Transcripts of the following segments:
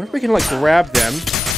wonder if we can, like, grab them.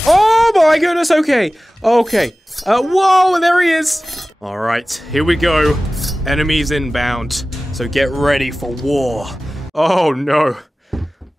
Oh, my goodness. Okay. Okay. Uh, whoa, there he is. All right, here we go. Enemies inbound. So get ready for war. Oh, no.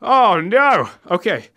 Oh, no. Okay.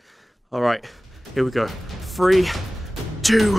All right, here we go. Three, two,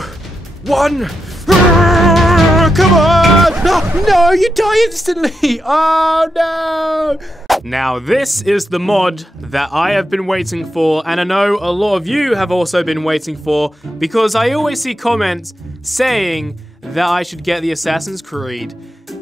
one. Come on! No, no, you die instantly! Oh no! Now, this is the mod that I have been waiting for, and I know a lot of you have also been waiting for, because I always see comments saying that I should get the Assassin's Creed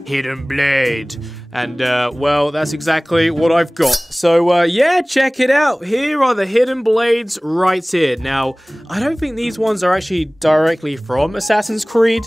Hidden Blade. And, uh, well, that's exactly what I've got. So, uh, yeah, check it out. Here are the Hidden Blades right here. Now, I don't think these ones are actually directly from Assassin's Creed,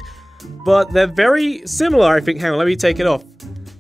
but they're very similar, I think. Hang on, let me take it off.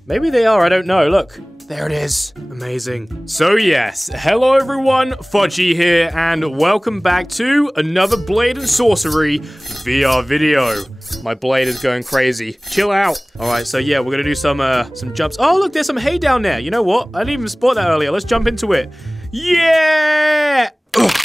Maybe they are, I don't know. Look, there it is. Amazing. So yes, hello everyone, Fudgy here, and welcome back to another Blade and Sorcery VR video. My blade is going crazy. Chill out. All right, so yeah, we're gonna do some uh, some jumps. Oh, look, there's some hay down there. You know what? I didn't even spot that earlier. Let's jump into it. Yeah! Ugh.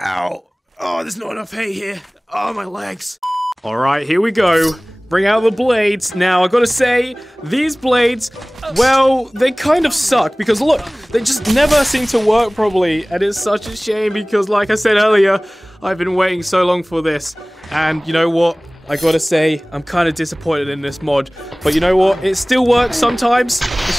Ow. Oh, there's not enough hay here. Oh, my legs. All right, here we go. Bring out the blades. Now, I gotta say, these blades, well, they kind of suck because look, they just never seem to work properly. And it's such a shame because, like I said earlier, I've been waiting so long for this. And you know what? I gotta say, I'm kind of disappointed in this mod. But you know what? It still works sometimes. It's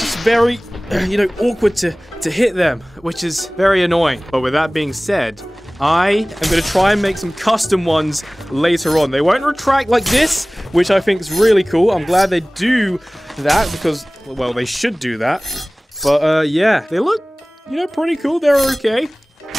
just very, you know, awkward to, to hit them, which is very annoying. But with that being said, I am going to try and make some custom ones later on. They won't retract like this, which I think is really cool. I'm glad they do that because, well, they should do that. But, uh, yeah, they look, you know, pretty cool. They're okay.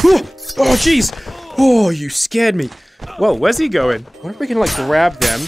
Oh, jeez. Oh, you scared me. Well, where's he going? I wonder if we can, like, grab them.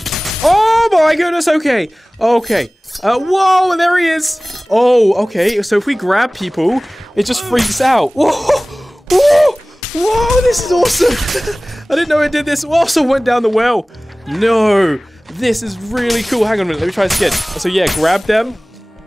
Oh, my goodness. Okay. Okay. Uh, whoa, there he is. Oh, okay. So if we grab people, it just freaks out. Whoa. Whoa. Whoa, this is awesome! I didn't know it did this. Also went down the well. No, this is really cool. Hang on a minute, let me try this again. So yeah, grab them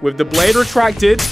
with the blade retracted,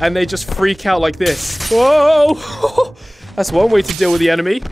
and they just freak out like this. Whoa! That's one way to deal with the enemy.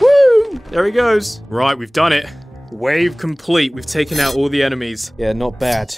Woo! There he goes. Right, we've done it. Wave complete. We've taken out all the enemies. Yeah, not bad.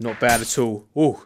Not bad at all. Ooh.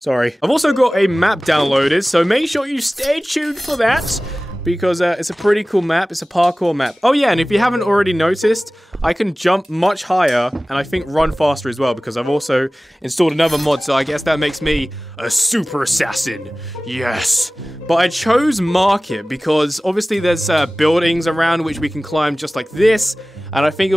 Sorry. I've also got a map downloaded, so make sure you stay tuned for that because uh, it's a pretty cool map. It's a parkour map. Oh yeah, and if you haven't already noticed, I can jump much higher and I think run faster as well because I've also installed another mod, so I guess that makes me a super assassin. Yes. But I chose Market because obviously there's uh, buildings around which we can climb just like this, and I think it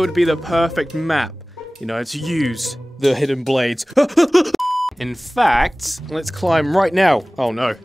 would be the perfect map, you know, to use the hidden blades. In fact, let's climb right now. Oh no.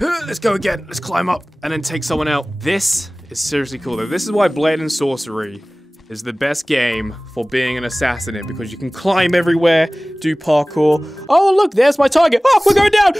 Let's go again. Let's climb up and then take someone out. This is seriously cool though. This is why Blade and Sorcery is the best game for being an assassin in because you can climb everywhere, do parkour. Oh, look, there's my target. Oh, we're going down.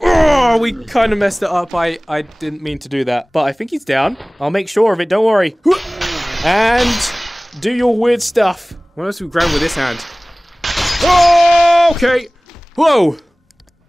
Oh, we kind of messed it up. I, I didn't mean to do that, but I think he's down. I'll make sure of it. Don't worry. And do your weird stuff. What else we grab with this hand? Oh, okay. Whoa.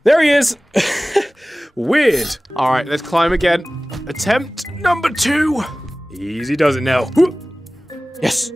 There he is. Weird. All right, let's climb again. Attempt number two. Easy does it now. Yes.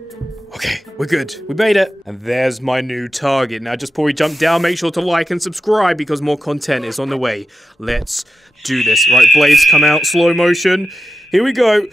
Okay, we're good. We made it. And there's my new target. Now, just before we jump down, make sure to like and subscribe because more content is on the way. Let's do this. Right, blades come out, slow motion. Here we go.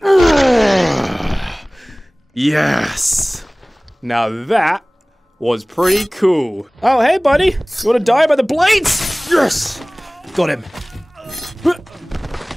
Yes. Now that was pretty cool. Oh, hey, buddy. You want to die by the blades? Yes. Got him.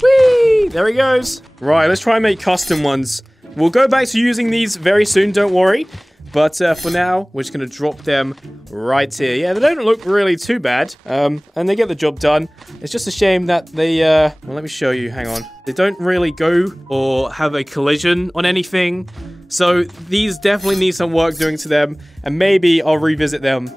Whee! There he goes. Right, let's try and make custom ones. We'll go back to using these very soon, don't worry. But uh, for now, we're just going to drop them right here. Yeah, they don't look really too bad. Um, and they get the job done. It's just a shame that they, uh, well, let me show you. Hang on. They don't really go or have a collision on anything. So these definitely need some work doing to them. And maybe I'll revisit them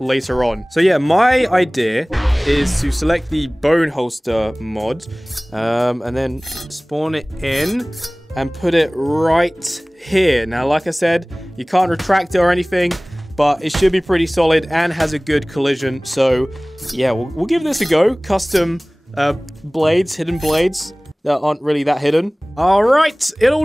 later on. So yeah, my idea is to select the bone holster mod. Um, and then spawn it in and put it right here. Now, like I said, you can't retract it or anything, but it should be pretty solid and has a good collision. So, yeah, we'll, we'll give this a go. Custom uh, blades, hidden blades. that aren't really that hidden. All right, it'll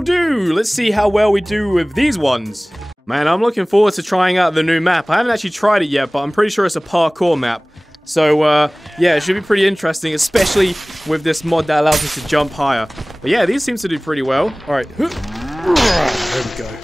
do. Let's see how well we do with these ones. Man, I'm looking forward to trying out the new map. I haven't actually tried it yet, but I'm pretty sure it's a parkour map. So, uh, yeah, it should be pretty interesting, especially with this mod that allows us to jump higher. But yeah, these seem to do pretty well. All right. There we go.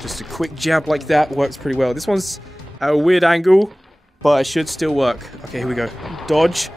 Just a quick jab like that works pretty well. This one's at a weird angle, but it should still work. Okay, here we go. Dodge.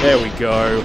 There we go.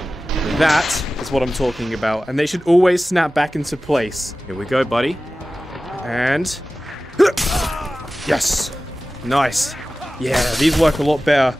That is what I'm talking about. And they should always snap back into place. Here we go, buddy. And... Yes! Nice. Yeah, these work a lot better.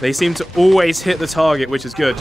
They seem to always hit the target, which is good.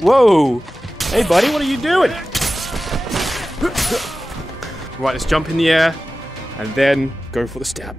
Whoa! Hey, buddy, what are you doing? Right, let's jump in the air. And then go for the stab.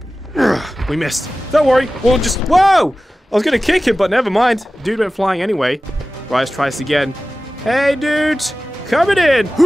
We missed. Don't worry. We'll just... Whoa! I was gonna kick him, but never mind. Dude went flying anyway. Try this again. Hey, dude! Coming in!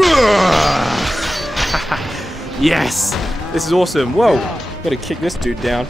yes! This is awesome. Whoa! Gotta kick this dude down.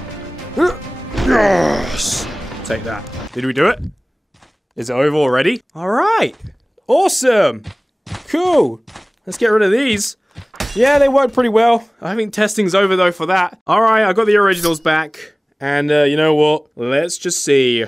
Yes! Take that. Did we do it? Is it over already? Alright! Awesome! Cool! Let's get rid of these. Yeah, they work pretty well. I think testing's over though for that. Alright, I got the originals back. And uh, you know what? Let's just see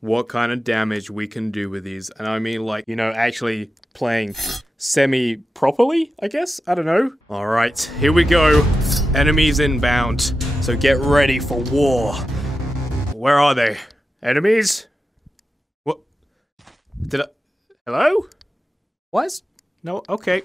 what kind of damage we can do with these. And I mean like, you know, actually playing semi-properly, I guess? I don't know. All right, here we go. Enemies inbound. So get ready for war. Where are they? Enemies? What? Did I... Hello? What? No, okay.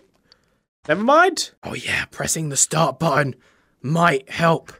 Never mind. Oh yeah, pressing the start button might help.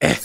Eh.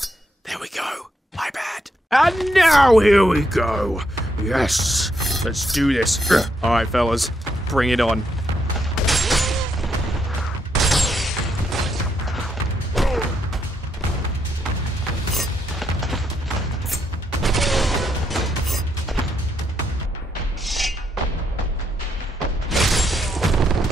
There we go. My bad. And now here we go. Yes. Let's do this. All right, fellas. Bring it on.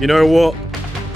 You know what?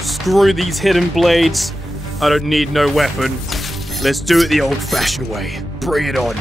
Screw these hidden blades. I don't need no weapon. Let's do it the old-fashioned way. Bring it on.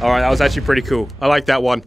Alright, that was actually pretty cool. I like that one.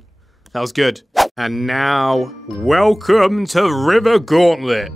That was good. And now, welcome to River Gauntlet.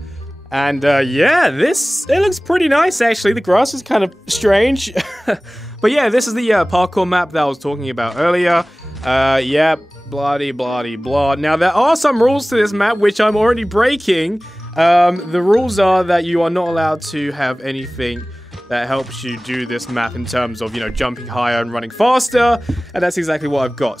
And uh, yeah, this, it looks pretty nice actually. The grass is kind of strange. but yeah, this is the uh, parkour map that I was talking about earlier. Uh, yeah, bloody, bloody, blah. Now, there are some rules to this map which I'm already breaking. Um, the rules are that you are not allowed to have anything that helps you do this map in terms of, you know, jumping higher and running faster. And that's exactly what I've got.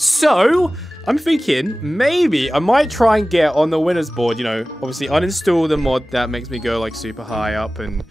So, I'm thinking maybe I might try and get on the winner's board, you know, obviously uninstall the mod that makes me go like super high up and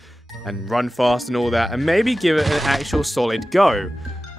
and run fast and all that, and maybe give it an actual solid go.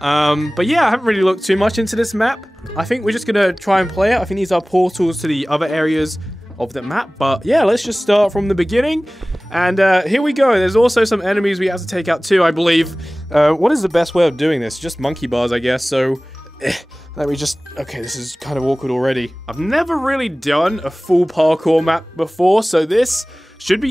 Um, but yeah, I haven't really looked too much into this map. I think we're just going to try and play it. I think these are portals to the other areas of the map. But yeah, let's just start from the beginning. And uh, here we go. There's also some enemies we have to take out too, I believe. Uh, what is the best way of doing this? Just monkey bars, I guess. So eh, let me just... Okay, this is kind of awkward already. I've never really done a full parkour map before, so this should be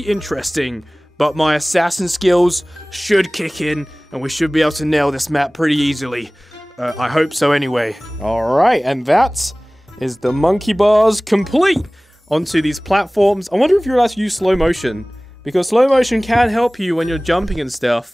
interesting. But my assassin skills should kick in, and we should be able to nail this map pretty easily. Uh, I hope so anyway. All right, and that is the monkey bars complete onto these platforms. I wonder if you're allowed to use slow motion because slow motion can help you when you're jumping and stuff.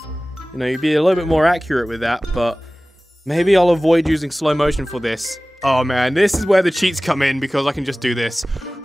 You know, you'd be a little bit more accurate with that, but maybe I'll avoid using slow motion for this. Oh man, this is where the cheats come in because I can just do this.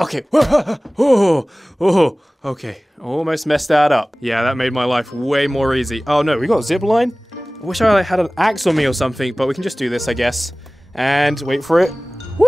Okay. Oh, oh, okay. Almost messed that up. Yeah, that made my life way more easy. Oh no, we got a zip line? I wish I had an axe on me or something, but we can just do this, I guess. And wait for it. Woo!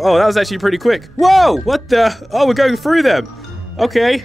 Oh, that was actually pretty quick. Whoa! What the? Oh, we're going through them. Okay.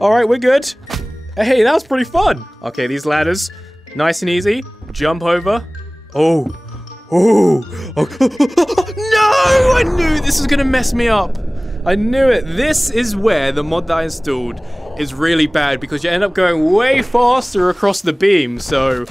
All right, we're good. Hey, that was pretty fun. Okay, these ladders, nice and easy. Jump over. Oh. Oh. no! I knew this was to mess me up. I knew it. This is where the mod that I installed is really bad because you end up going way faster across the beam, so...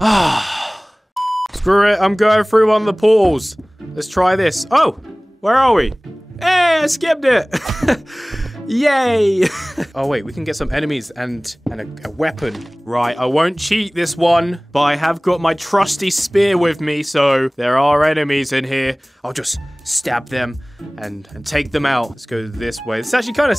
Ah. Screw it, I'm going through one of the portals. Let's try this. Oh, where are we? Hey, I skipped it. Yay! oh wait, we can get some enemies and, and a, a, weapon. Right, I won't cheat this one, but I have got my trusty spear with me, so there are enemies in here. I'll just stab them and, and take them out. Let's go this way. It's actually kind of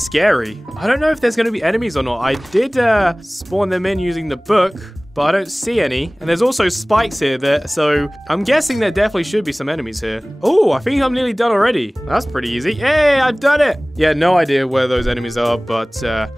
scary. I don't know if there's going to be enemies or not. I did uh, spawn them in using the book, but I don't see any. And there's also spikes here, that, so I'm guessing there definitely should be some enemies here. Oh, I think I'm nearly done already. That's pretty easy. Hey, I've done it. Yeah, no idea where those enemies are, but uh,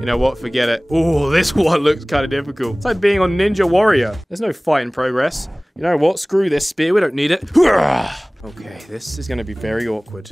you know what? Forget it. Oh, this one looks kind of difficult. It's like being on Ninja Warrior. There's no fight in progress. You know what? Screw this spear. We don't need it. Okay, this is going to be very awkward.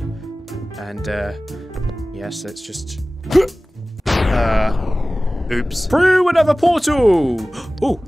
And, uh, yes, let's just... Uh, oops. Through another portal! Oh,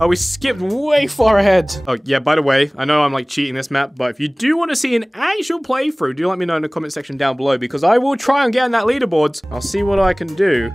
Oh, we skipped way far ahead. Oh, yeah, by the way, I know I'm like cheating this map, but if you do want to see an actual playthrough, do let me know in the comment section down below because I will try and get in that leaderboard. I'll see what I can do.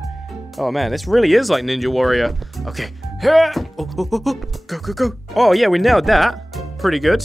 Oh man, this really is like Ninja Warrior. Okay. Oh, oh, oh, oh, go, go, go. Oh yeah, we nailed that. Pretty good.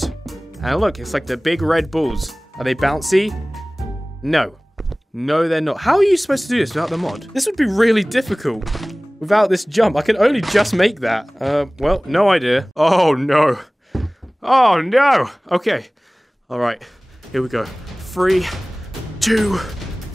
And look, it's like the big red bulls. Are they bouncy? No. No, they're not. How are you supposed to do this without the mod? This would be really difficult without this jump. I can only just make that. Uh, well, no idea. Oh, no. Oh, no. Okay. All right. Here we go. Three, two,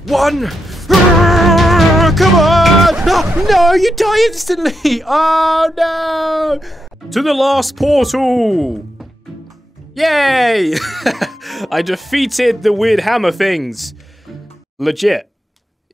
one. Come on! No, no, you die instantly! Oh, no! To the last portal! Yay! I defeated the weird hammer things. Legit.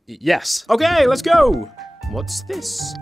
Yes. Okay, let's go. What's this?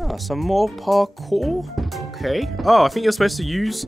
Ah, some more parkour. Okay. Oh, I think you're supposed to use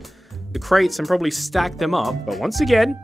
the crates and probably stack them up. But once again,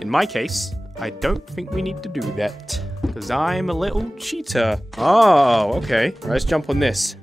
in my case, I don't think we need to do that. Because I'm a little cheater. Oh, okay. Right, let's jump on this.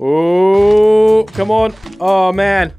Oh, come on. Oh, man.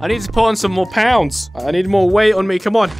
I need to put on some more pounds. I need more weight on me. Come on.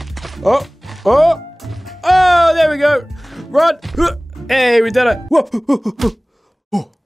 Oh, oh, oh, there we go. Run. Hey, we did it. Whoa.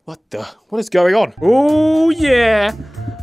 What the? What is going on? Oh, yeah.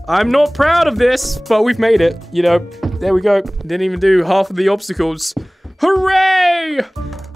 I'm not proud of this, but we've made it. You know, there we go. Didn't even do half of the obstacles. Hooray!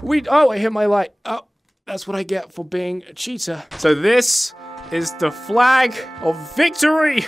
We, oh, I hit my light. Oh, that's what I get for being a cheater. So this is the flag of victory.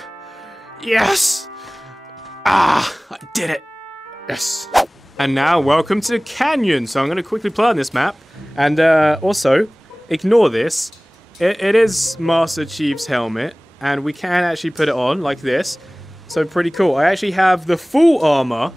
Yes. Ah, I did it. Yes. And now, welcome to Canyon. So I'm going to quickly play on this map. And uh, also, ignore this. It, it is Master Chief's helmet. And we can actually put it on like this. So pretty cool. I actually have the full armor.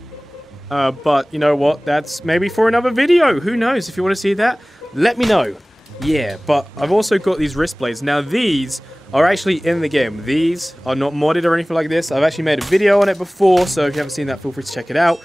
Uh, but you know what? That's maybe for another video. Who knows? If you want to see that, let me know. Yeah, but I've also got these wrist blades. Now these are actually in the game. These are not modded or anything like this. I've actually made a video on it before, so if you haven't seen that, feel free to check it out.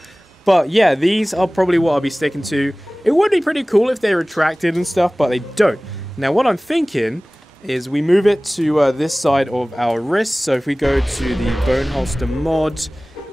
But yeah, these are probably what I'll be sticking to. It would be pretty cool if they retracted and stuff, but they don't. Now what I'm thinking is we move it to uh, this side of our wrist. So if we go to the bone holster mod,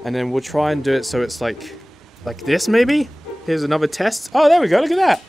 and then we'll try and do it so it's like, like this maybe? Here's another test. Oh, there we go. Look at that.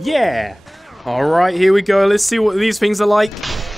Yeah. All right, here we go. Let's see what these things are like.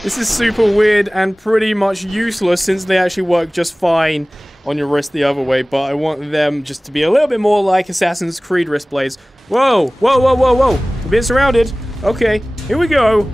This is super weird and pretty much useless since they actually work just fine on your wrist the other way, but I want them just to be a little bit more like Assassin's Creed wrist blades. Whoa, whoa, whoa, whoa, whoa. We're being surrounded. Okay, here we go.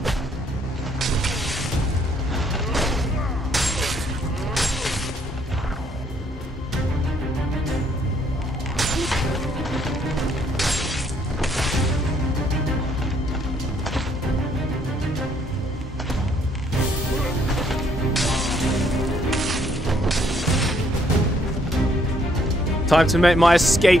Time to make my escape.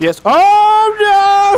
Yes. Oh,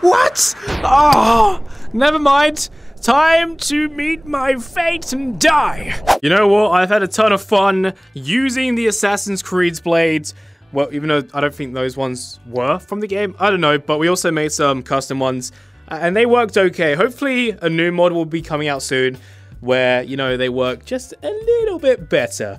no! what? Oh, never mind. Time to meet my fate and die. You know what? I've had a ton of fun using the Assassin's Creed's blades. Well, even though I don't think those ones were from the game. I don't know, but we also made some custom ones. And they worked okay. Hopefully, a new mod will be coming out soon where, you know, they work just a little bit better.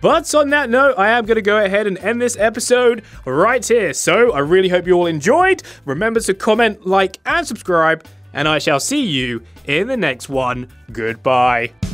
But on that note, I am going to go ahead and end this episode right here. So I really hope you all enjoyed. Remember to comment, like, and subscribe. And I shall see you in the next one. Goodbye.